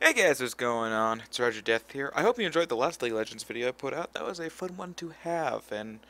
Hey guys, what's going on? It's Roger Death here. I hope you enjoyed the last League of Legends video I put out. That was a fun one to have, and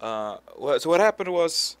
uh, so what happened was,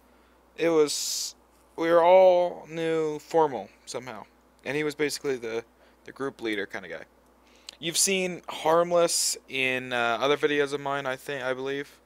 it was we were all new formal somehow, and he was basically the the group leader kind of guy. You've seen Harmless in uh, other videos of mine, I think, I believe.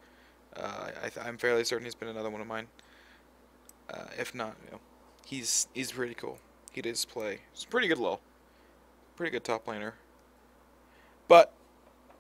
Uh, I am fairly certain he's been another one of mine. Uh, if not, you know, he's he's pretty cool. He does play. He's pretty good low. Pretty good top laner. But,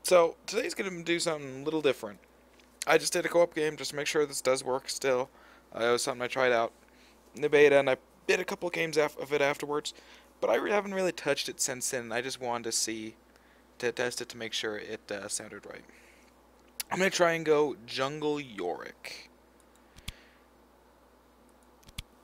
so, today's going to do something a little different. I just did a co-op game just to make sure this does work still. Uh, it was something I tried out in the beta, and I did a couple games of it afterwards. But I haven't really touched it since then. I just wanted to see, to test it to make sure it uh, sounded right. I'm going to try and go Jungle Yorick.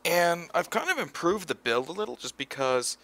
And I've kind of improved the build a little just because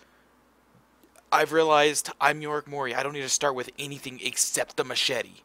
I've realized I'm Yorick Mori. I don't need to start with anything except the machete.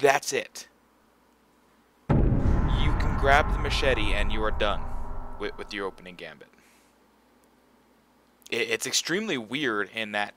That's it. You can grab the machete and you are done with, with your opening gambit. It, it's extremely weird in that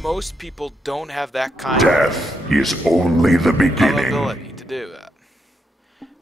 most people don't have that kind Death of is only the beginning. ability to do that.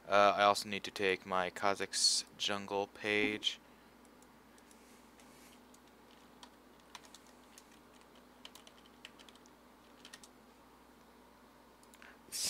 Uh, I also need to take my Kha'Zix jungle page.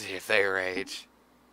See if they rage.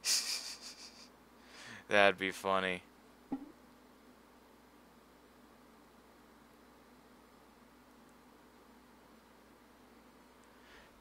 That'd be funny.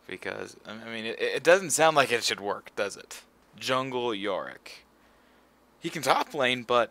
Because, I mean, it, it doesn't sound like it should work, does it? Jungle Yorick. He can top lane, but,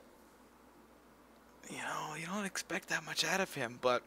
you know, you don't expect that much out of him. But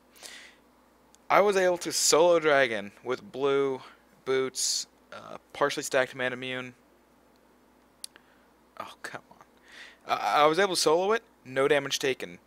I was able to solo dragon with blue boots, uh, partially stacked Manamune. Oh, come on. Uh, I was able to solo it, no damage taken,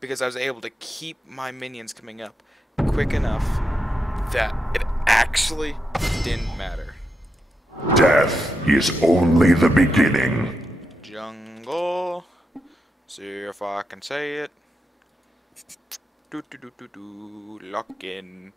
because I was able to keep my minions coming up quick enough that it actually didn't matter. Death is only the beginning. Jungle. See if I can say it. Do do do do do. Lock in.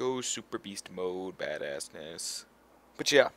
Go super beast mode, badassness. But yeah,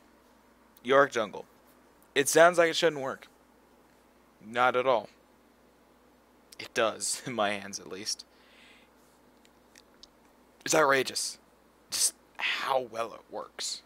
York Jungle. It sounds like it shouldn't work. Not at all. It does, in my hands at least. It's outrageous. Just how well it works.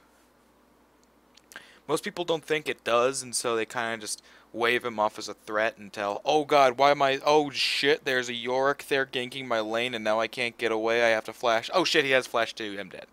Most people don't think it does, and so they kind of just wave him off as a threat and tell, oh god, why am I, oh shit, there's a Yorick there ganking my lane, and now I can't get away, I have to flash. Oh shit, he has flash too, I'm dead.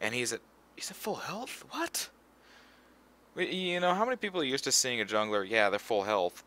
And he's at, he's at full health? What? You know, how many people are used to seeing a jungler, yeah, they're full health,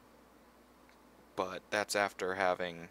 but that's after having,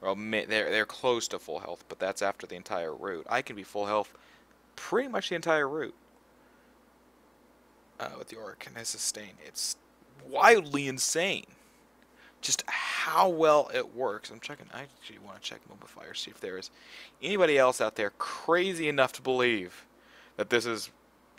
well, they're, they're close to full health, but that's after the entire route. I can be full health pretty much the entire route uh, with Yorick and his sustain. It's wildly insane. Just how well it works. I'm checking. I actually want to check Mobafire, see if there is anybody else out there crazy enough to believe that this is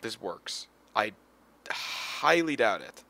this works. I highly doubt it.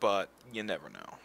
But you never know.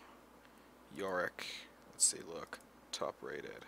Yorick. Let's see. Look, top rated.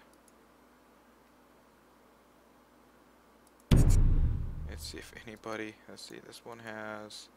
Let's see if anybody. Let's see. This one has.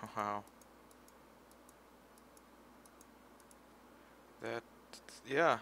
Wow. That. Yeah.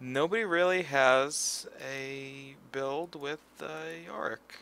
Nobody really has a build with uh, Yorick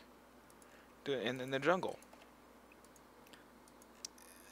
in, in the jungle.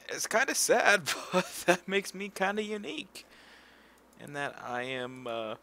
It's kind of sad, but that makes me kind of unique. In that I am. Uh,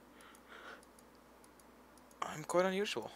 I'm quite unusual.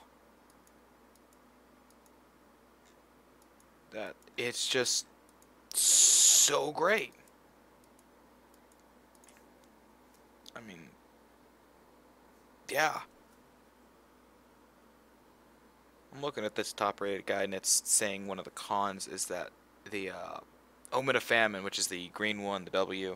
That it's just so great. I mean, yeah. I'm looking at this top rated guide and it's saying one of the cons is that the uh, Omen of Famine, which is the green one, the W,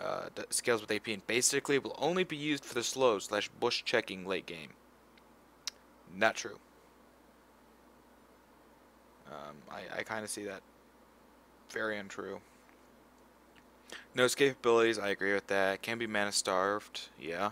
uh, scales with AP and basically will only be used for the slow slash bush checking late game. Not true. Um, I, I kind of see that very untrue. No escape abilities, I agree with that. Can be mana starved, yeah.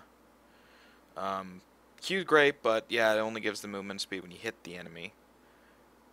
Um, Q's great, but yeah, it only gives the movement speed when you hit the enemy.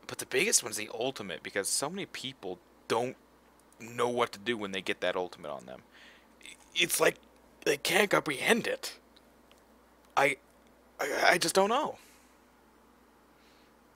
But the biggest one's the ultimate because so many people don't know what to do when they get that ultimate on them. It's like they can't comprehend it. I, I, I just don't know.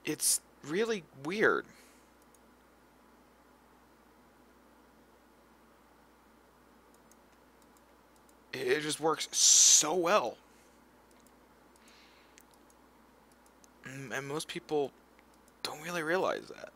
It's really weird. It just works so well. Mm, And most people don't really realize that.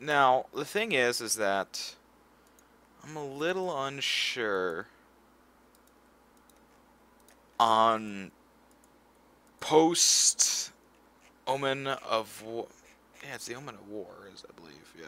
Now, the thing is, is that I'm a little unsure on post Omen of War. Yeah, it's the Omen of War, is I believe. Yeah.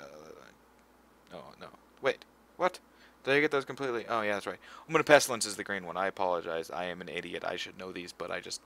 Oh No. Wait. What? Did I get those completely? Oh, yeah, that's right. Omen of Pestilence is the green one. I apologize. I am an idiot. I should know these, but I just.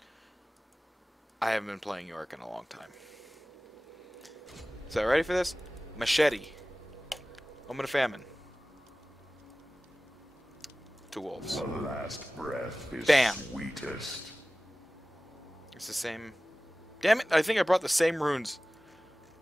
I haven't been playing York in a long time. So, ready for this? Machete. Omen of Famine. Two wolves. The last breath is Bam. sweetest. It's the same. Damn it! I think I brought the same runes,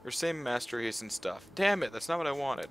or same masteries and stuff. Damn it! That's not what I wanted.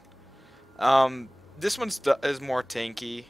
Um, this one's is more tanky.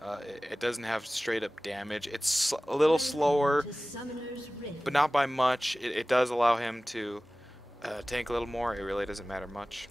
Uh, it, it doesn't have straight up damage. It's a little slower, To Summoner's Rift. but not by much. It, it does allow him to uh, tank a little more. It really doesn't matter much.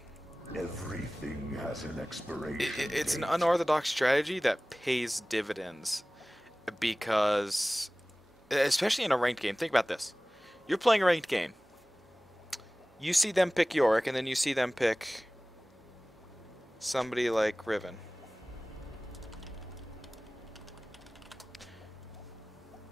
Everything has an expiration. It, it- it's an unorthodox strategy that pays dividends because, especially in a ranked game, think about this: you're playing a ranked game. You see them pick Yorick, and then you see them pick somebody like Riven.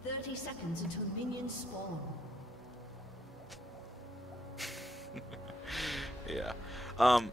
Thirty seconds until minions spawn. Yeah. Um.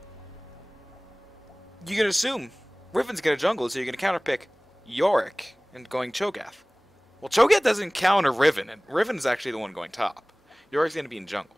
You can assume Riven's gonna jungle, so you're gonna counterpick Yorick and going Cho'Gath. Well, Cho'Gath doesn't counter Riven, and Riven's actually the one going top. Yorick's gonna be in jungle.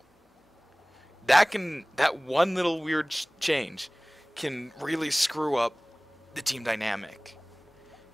That can that one little weird ch- change can really screw up the team dynamic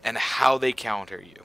and how they counter you.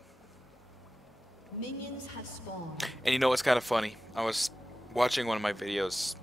Minions have spawned. And you know what's kind of funny? I was watching one of my videos,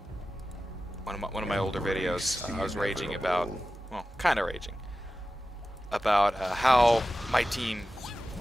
one of my, one of my older videos. Uh, I was raging about, well, kind of raging about uh, how my team,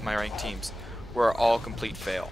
my ranked teams, were all complete fail.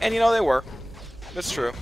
And you know they were. That's true.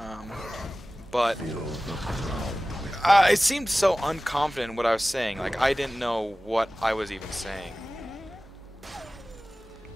Um, but it seemed so unconfident in what I was saying. Like I didn't know what I was even saying.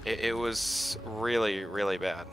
It, it was really, really bad.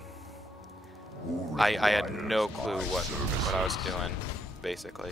I, I had no clue what what I was doing, basically.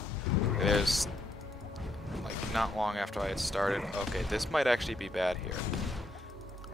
There's like not long after I had started. Okay, this might actually be bad here,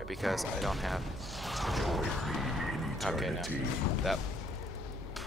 because I don't have. Join me in Okay, no, that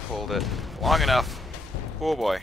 pulled it long enough. Oh boy.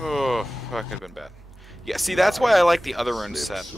Oh, that could have been bad. Yeah, see, that's why I like the other rune set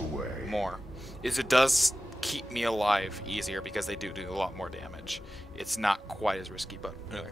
more. Is it does keep me alive easier because they do do a lot more damage. It's not quite as risky, but anyway.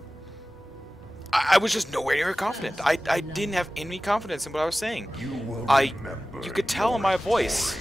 I, I was just nowhere near confident. I, I didn't have any confidence in what I was saying. You I you could tell in my voice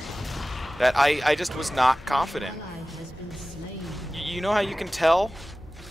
that I, I just was not confident. Ally has been slain. You, you know how you can tell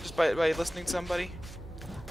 just by, by listening to somebody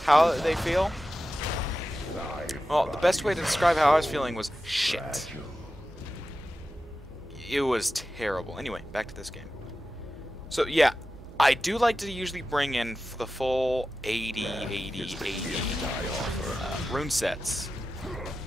how they feel? Well, the best way to describe how I was feeling was shit. It was terrible. Anyway, back to this game. So, yeah, I do like to usually bring in the full 80, 80, 80 uh, rune sets.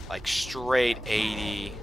Like straight 80,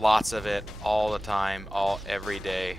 lots of it, all the time, all every day,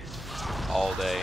all day.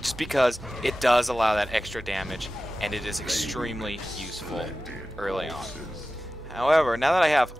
Just because it does allow that extra damage, and it is extremely useful early on. However, now that I have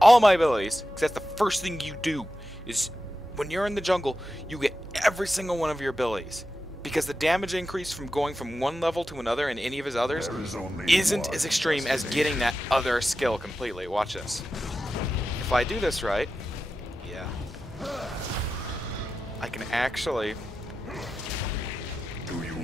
all my abilities, because that's the first thing you do, is when you're in the jungle, you get every single one of your abilities. Because the damage increase from going from one level to another in any of his others is isn't as extreme as getting that other skill completely. Watch this. If I do this right, yeah, I can actually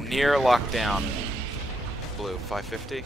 near lockdown. Blue, 550.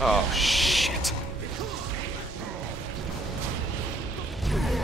Oh, shit.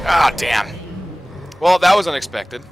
Ah, damn. Well, that was unexpected.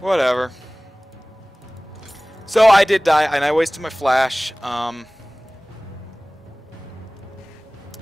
Whatever. So I did die, and I wasted my flash. Um,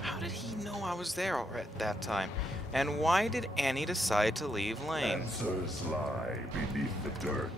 how did he know I was there at that time? And why did Annie decide to leave lane? Answers lie beneath the dirt.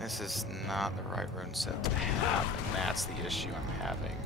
This is not the right rune set to have, and that's the issue I'm having.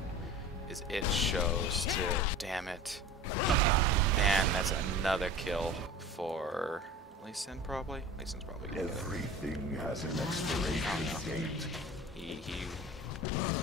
Is it shows to damn it. Man, that's another kill for Lee Sin probably? Lee Sin's probably gonna get it. Everything has an expiration oh, date. He, he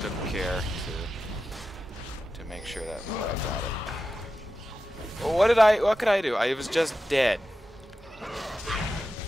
took care to to make sure that I got it. Well, what did I what could I do? I was just dead.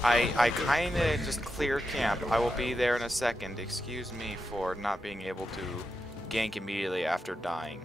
I I kinda just clear camp. I will be there in a second. Excuse me for not being able to gank immediately after dying.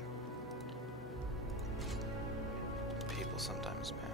Sometimes, man.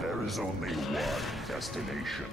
There is only one destination.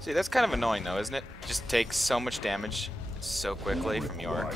See, that's kind of annoying though, isn't it? Just takes so much damage so quickly from your.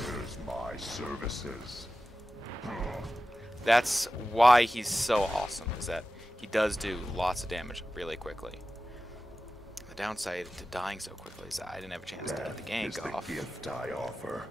My services. That's why he's so awesome, is that he does do lots of damage really quickly. Downside to dying so quickly is that I didn't have a chance to get the gank the off. gift I offer.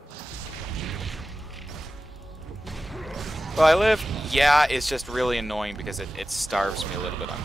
Well, I live, yeah, it's just really annoying because it, it starves me a little bit on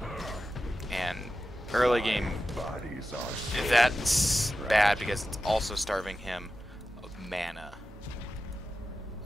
gold. And early game, Bodies are that's bad because it's also starving him of mana.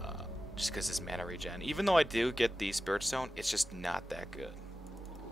Uh, just because his mana regen. Even though I do get the Spirit Stone, it's just not that good.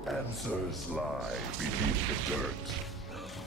Answers lie beneath the dirt.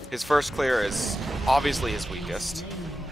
His first clear is obviously his weakest,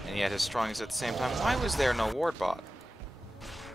and yet his strongest at the same time. Why was there no ward bot?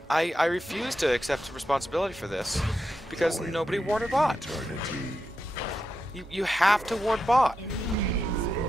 I, I refuse to accept responsibility for this, because Join nobody warded bot. Eternity. You, you have to ward bot.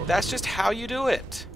That's just how you do it.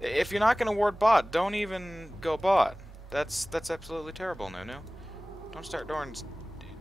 If you're not going to ward bot, don't even go bot. That's that's absolutely terrible, Nunu. Don't start Doran's.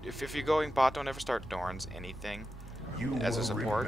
If, if you're going bot, don't ever start Doran's anything. You As a support.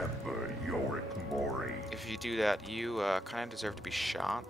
If you do that, you uh, kind of deserve to be shot.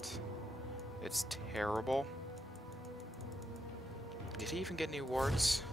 It's terrible. Did he even get any wards?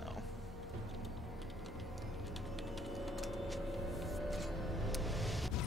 No.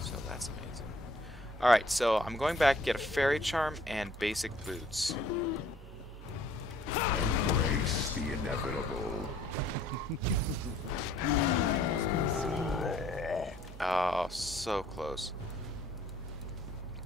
So that's amazing. Alright, so I'm going back to get a Faerie Charm and basic boots. Inevitable. Oh, so close.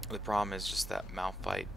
The problem is just that Malphite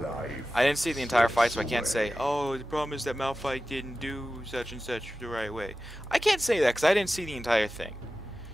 Life. I didn't see the entire fight, so I can't say, oh, the problem is that Malphite didn't do such and such the right way. I can't say that because I didn't see the entire thing.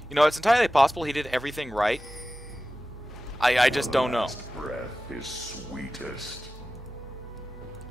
You know, it's entirely possible he did everything right. I, I just don't know. Breath is sweetest.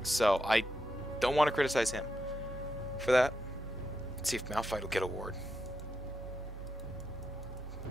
So I don't want to criticize him for that. Let's see if Malphite will get a ward.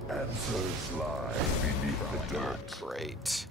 Answers lie beneath the dirt. great.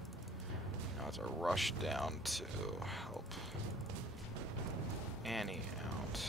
Now it's a rush down to help Annie out.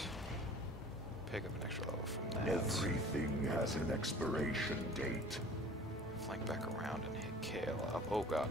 Pick up an extra level from that. Everything has an expiration date. Flank back around and hit Kale up. Oh god.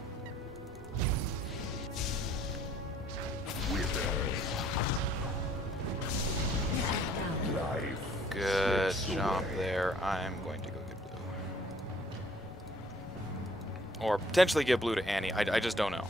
Wither. Good slips jump there. I'm going to go get blue. Or potentially give blue to Annie. I, I just don't know.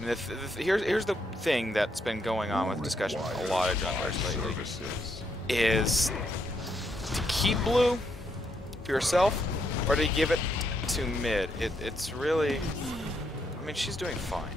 And the th- the th- here's, here's the thing that's been going on with discussion with a lot of junglers lately. Is to keep blue for yourself or to give it to mid. It, it's really... I mean, she's doing fine.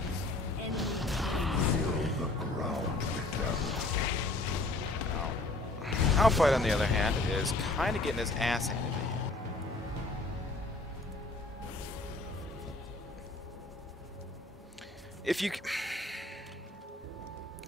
Malphite, on the other hand, is kind of getting his ass handed to him. If you...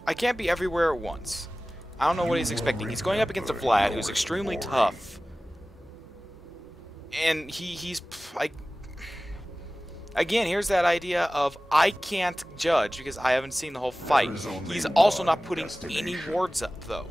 I can't be everywhere at once. I don't know what he's expecting. He's going up against a Vlad who's extremely tough. And he he's like again, here's that idea of I can't judge because I haven't seen the whole fight. He's also not putting any wards up though.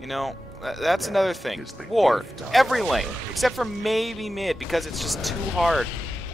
You know, tha- that's another thing. Ward, every lane, except for maybe mid, because it's just too hard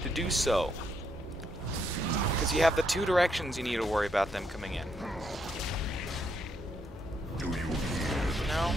to do so. Because you have the two directions you need to worry about them coming in. Do you know?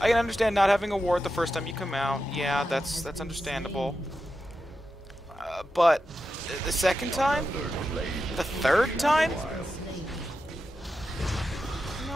I can understand not having a ward the first time you come out. Yeah, that's that's understandable. Uh, but the second time? The third time?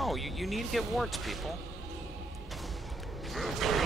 No, you, you need to get wards, people.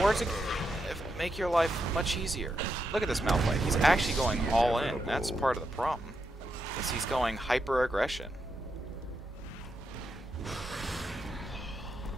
Wards make your life much easier. Look at this Malphite. He's actually going all in. That's part of the problem. Is he's going hyper aggression.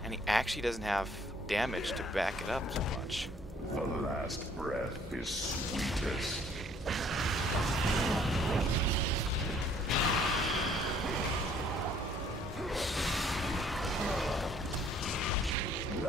And he actually doesn't have damage to back it up so much. The last breath is sweetest.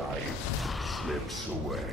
Life slips away.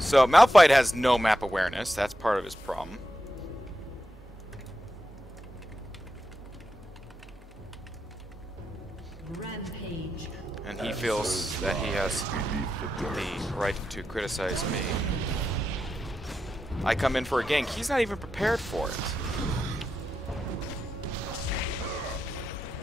So Malphite has no map awareness. That's part of his problem. Rampage. And he feels that he has the right to criticize me. I come in for a gank. He's not even prepared for it.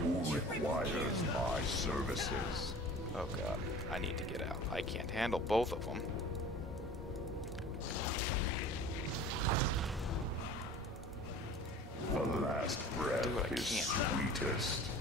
Who requires my services? Oh god. I need to get out. I can't handle both of them. The last breath is sweetest.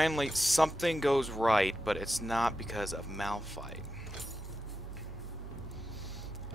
Finally, something goes right, but it's not because of Malphite.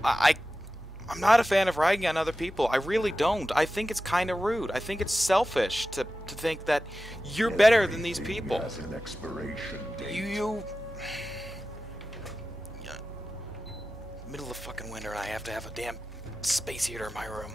I, I I'm not a fan of ragging on other people. I really don't. I think it's kind of rude. I think it's selfish to, to think that you're better than these people. has an expiration date. You, you... Middle of fucking winter and I have to have a damn space heater in my room.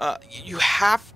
Uh, you have...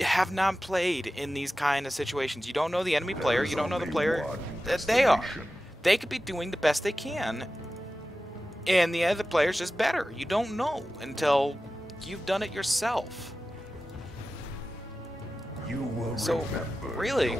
Have not played in these kind of situations. You don't know the enemy player. You don't know the player that they are. They could be doing the best they can, and the other player's just better. You don't know until you've done it yourself. You will So, remember really-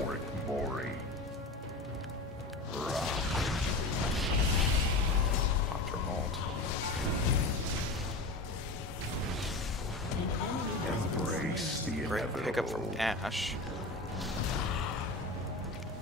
Great pickup from Ash.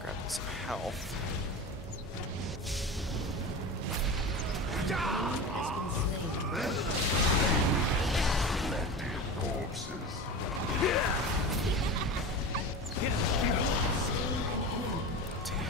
Grab some health.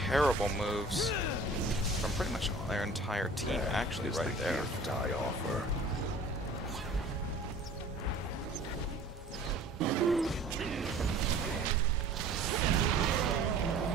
Terrible moves from pretty much their entire team, actually, right the there. I offer.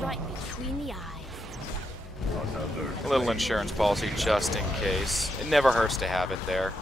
Right between the eyes. A little insurance policy just in case. It never hurts to have it there.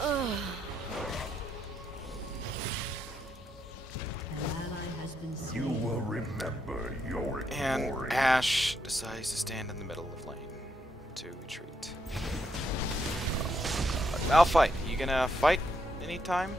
An ally has been slain. You will remember Yorick And Mori. Ash decides to stand in the middle of the lane to retreat. Oh, I'll fight. You gonna fight anytime?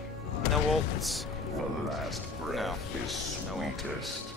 No ults? The last breath is No. sweetest.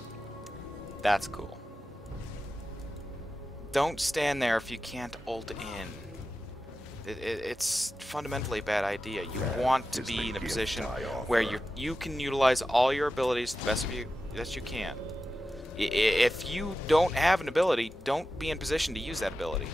That's cool. Don't stand there if you can't ult in. It, it, it's fundamentally a bad idea. You That want to be in a position where you you can utilize all your abilities the best of you that you can. I- If you don't have an ability, don't be in position to use that ability.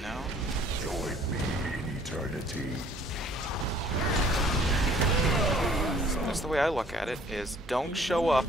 you know? Join me in eternity. That's the way I look at it, is don't show up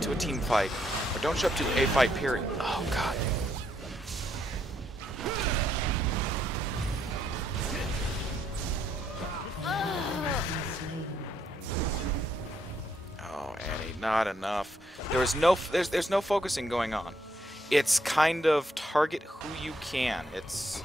to a team fight, or don't show up to a fight period. Oh, God. Oh, Annie, not enough. There is no, there's, there's no focusing going on. It's kind of target who you can. It's.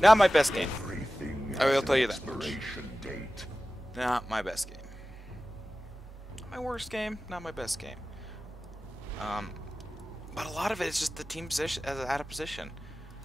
Not my best game. I will tell you that much. date. Not my best game. My worst game. Not my best game. Um, but a lot of it is just the team position as out of position.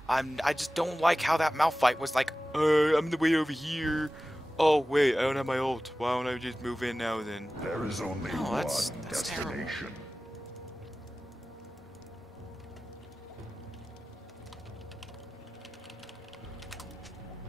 I'm. I just don't like how that Malphite was like. Uh, I'm the way over here. Oh wait, I don't have my ult. Why don't I just move in now then? There is only No, one that's- that's terrible. destination.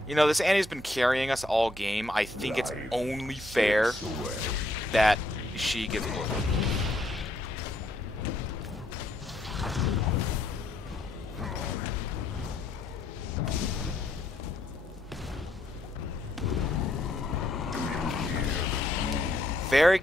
You know, this Annie's been carrying us all game. I think it's only fair away. that she gets ult.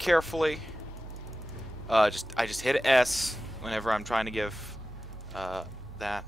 Carefully. Uh, just I just hit S whenever I'm trying to give uh, that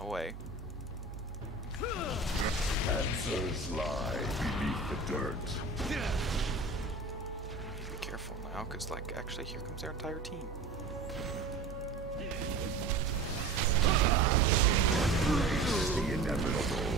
away. Answers lie beneath the dirt. Be careful now, because like actually here comes their entire team. Face the inevitable.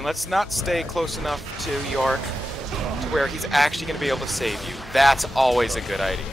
And let's not stay close enough to York to where he's actually going to be able to save you. That's always a good idea.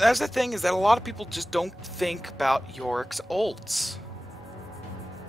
That's the thing is that a lot of people just don't think about York's ults.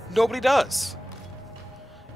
Nobody does.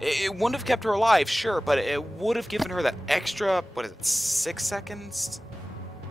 It, it wouldn't have kept her alive, sure, but it would have given her that extra, what is it, six seconds?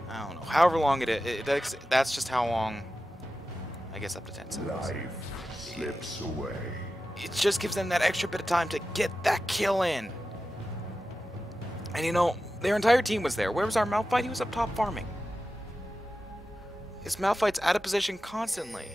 I don't know. However long it is, it, that's, that's just how long, I guess up to 10 seconds. Life slips away. It just gives them that extra bit of time to get that kill in. And you know, their entire team was there. Where was our Malphite? He was up top farming. His Malphite's out of position constantly.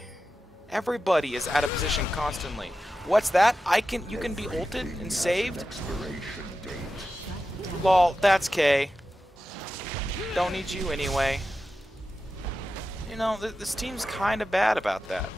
Everybody is out of position constantly. What's that? I can you can be ulted and saved? Lol, that's K. Don't need you anyway. You know, th this team's kind of bad about that.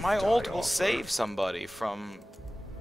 My ult will save somebody from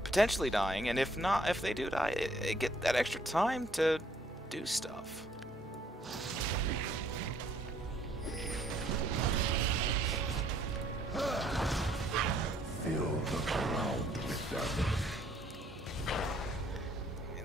potentially dying, and if not, if they do die, it, it get that extra time to do stuff.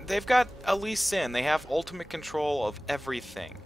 They've got Elise Sin. They have ultimate control of everything.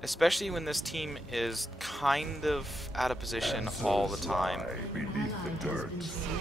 Especially when this team is kind of out of position all the time. the.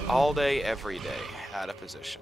All day, every day, out of position.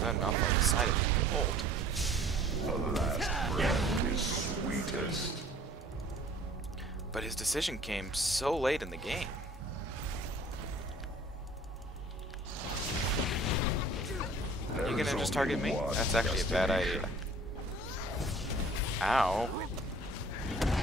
Not enough, I decided to get ult. The last breath is sweetest. But his decision came so late in the game. There You is gonna just target me? That's actually a bad idea. Ow.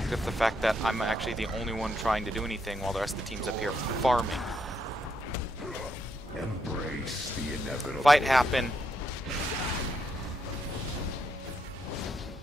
Except the fact that I'm actually the only one trying to do anything while the rest of the team's up here farming. Embrace the inevitable. Fight happen.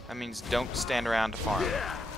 That means don't stand around to farm.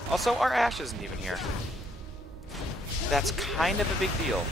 Also, our Ash isn't even here. That's kind of a big deal.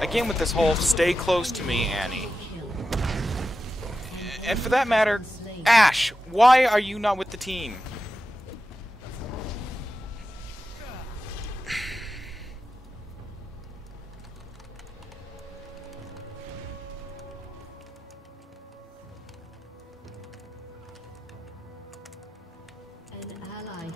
Again with this whole stay close to me, Annie. And for that matter, Ash, why are you not with the team?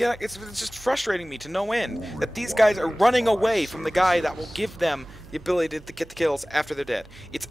It's it's just frustrating me to no end that these guys are running away from the guy that will give them the ability to get the kills after they're dead. It's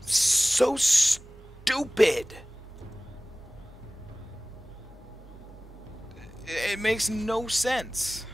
so stupid. It, makes no sense.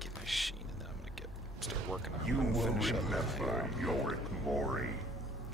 Get my sheen and then I'm gonna get start working on. You I'm will remember um, Yorick Mori.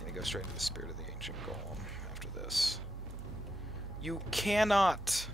Gonna go straight to the spirit of the ancient golem after this. You cannot,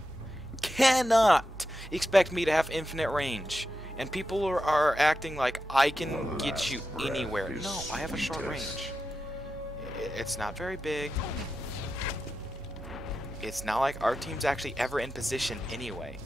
cannot expect me to have infinite range. And people are, are acting like I can get you anywhere. No, I have a short range. It's not very big. It's not like our team's actually ever in position anyway.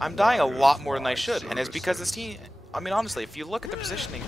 I'm dying a lot more than I should, and it's because this team. I mean, honestly, if you look at the positioning,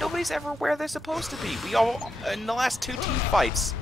nobody's ever where they're supposed to be. We all, in the last two team fights,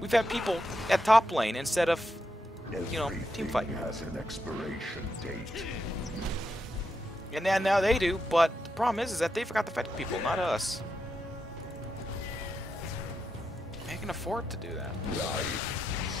we've had people at top lane instead of, you know, team fight. has an expiration date. And now, now they do, but the problem is, is that they forgot to fight people, not us. They can afford to do that.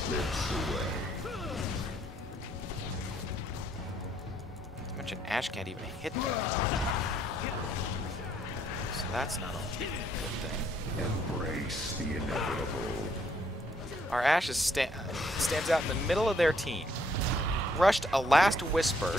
Slips away. To mention Ash can't even hit them. So that's not a good thing. Embrace the inevitable. Our Ashes sta stands out in the middle of their team. Rushed a last Whisper,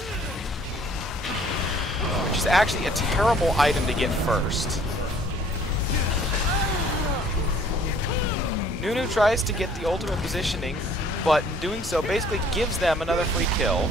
which is actually a terrible item to get first. Nunu tries to get the ultimate positioning, but in doing so basically gives them another free kill.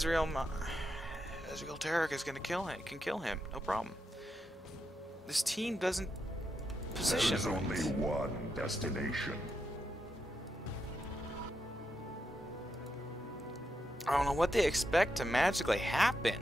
Ezreal, Ezreal Taric is gonna kill him. Can kill him, no problem. This team doesn't position. There's only one destination. I don't know what they expect to magically happen.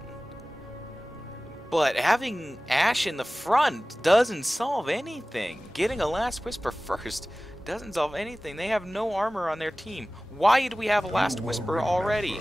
But having Ash in the front doesn't solve anything. Getting a last whisper first doesn't solve anything. They have no armor on their team. Why do we have a last whisper already?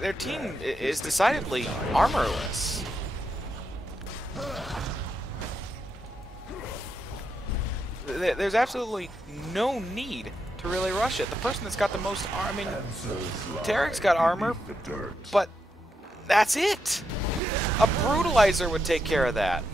Their- team is decidedly armorless. There's absolutely no need to really rush it. The person that's got the most armor, I mean, Taric's got armor, but that's it. A brutalizer would take care of that.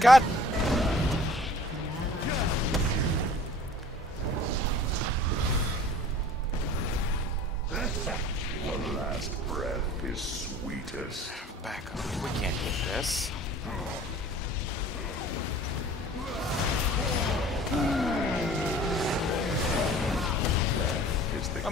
God.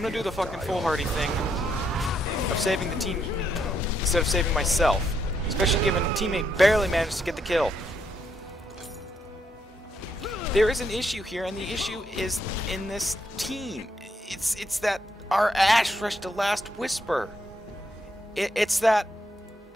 I'm gonna do the fucking foolhardy thing of saving the team instead of saving myself. Especially given teammate barely managed to get the kill. There is an issue here, and the issue is in this team. It's it's that our Ash rushed to last whisper. It, it's that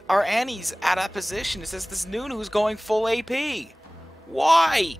our Annie's out of position. It says this Nunu's going full AP. Why?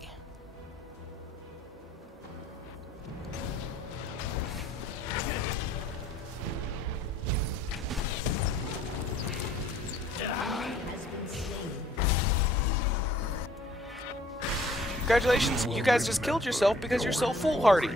Congratulations, you guys just killed yourself because you're so foolhardy.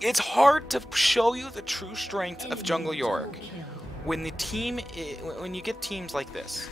It's hard to show you the true strength of Jungle York when the team, when you get teams like this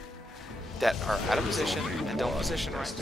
that are out of position and don't position right,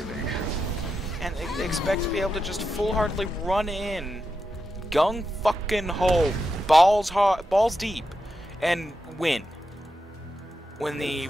and expect to be able to just foolhardily run in, gung fucking ho, balls hard, balls deep, and win. When the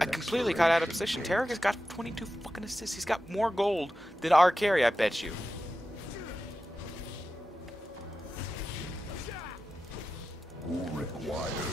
I completely got out of position. Taric has got 22 fucking assists. He's got more gold than our carry, I bet you.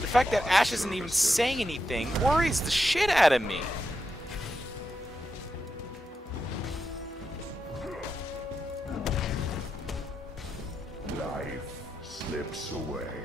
The fact that Ash isn't even saying anything worries the shit out of me. Life slips away.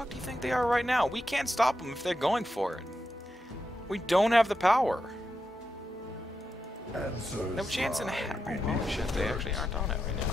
Fuck do you think they are right now? We can't stop them if they're going for it. We don't have the power. Answers No chance in hell. Oh, shit, they actually aren't on it right now.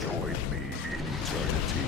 Join me in eternity.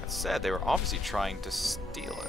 That said, they were obviously trying to steal it.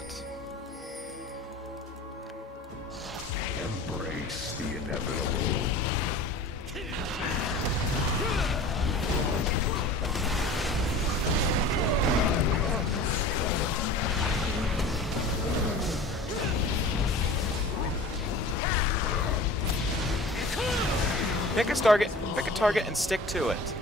Target, pick a target, and stick to it.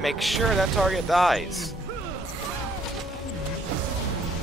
Make sure that target dies.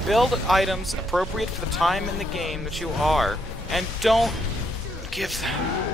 Build items appropriate for the time in the game that you are, and don't give them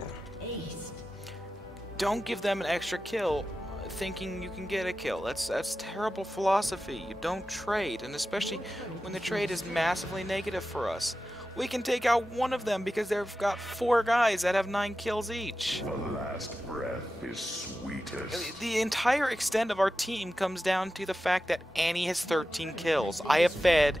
don't give them an extra kill thinking you can get a kill. That's that's terrible philosophy. You don't trade, and especially when the trade is massively negative for us. We can take out one of them because they've got four guys that have nine kills each. The last breath is sweetest. The entire extent of our team comes down to the fact that Annie has 13 kills. I have fed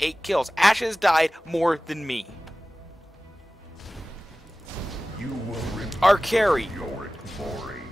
8 kills. Ashe has died more than me. You will Our carry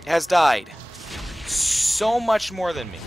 has died so much more than me.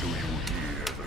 Do you hear the?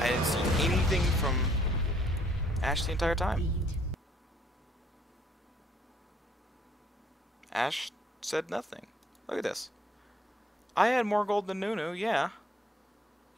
I didn't see anything from Ashe the entire time. Ashe said nothing. Look at this. I had more gold than Nunu, yeah.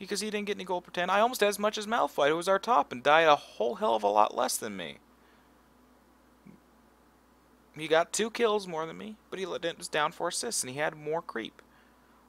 Because he didn't get any gold per 10. I almost had as much as Malphite, who was our top, and died a whole hell of a lot less than me. He got two kills more than me, but he was down four assists, and he had more creep.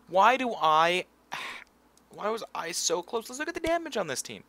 Why do I... Why was I so close? Let's look at the damage on this team.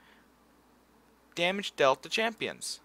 Damage dealt to champions.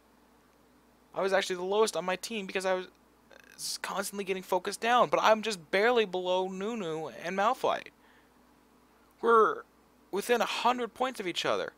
I was actually the lowest on my team because I was uh, constantly getting focused down, but I'm just barely below Nunu and Malphite. We're within a hundred points of each other.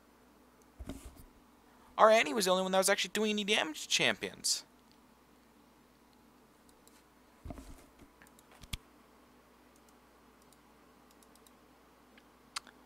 Our Annie was the only one that was actually doing any damage to champions.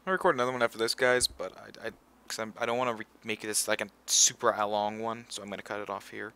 I'll record another one after this, guys, but I, I, cause I'm, I don't want to make this like a super long one, so I'm going to cut it off here.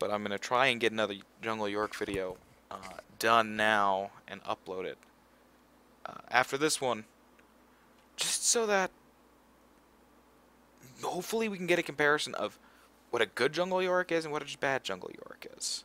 But I'm going to try and get another Jungle Yorick video uh, done now and upload it uh, after this one, just so that hopefully we can get a comparison of what a good Jungle Yorick is and what a bad Jungle Yorick is.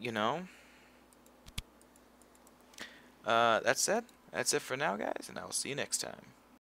You know? Uh, that said, that's it for now, guys, and I will see you next time.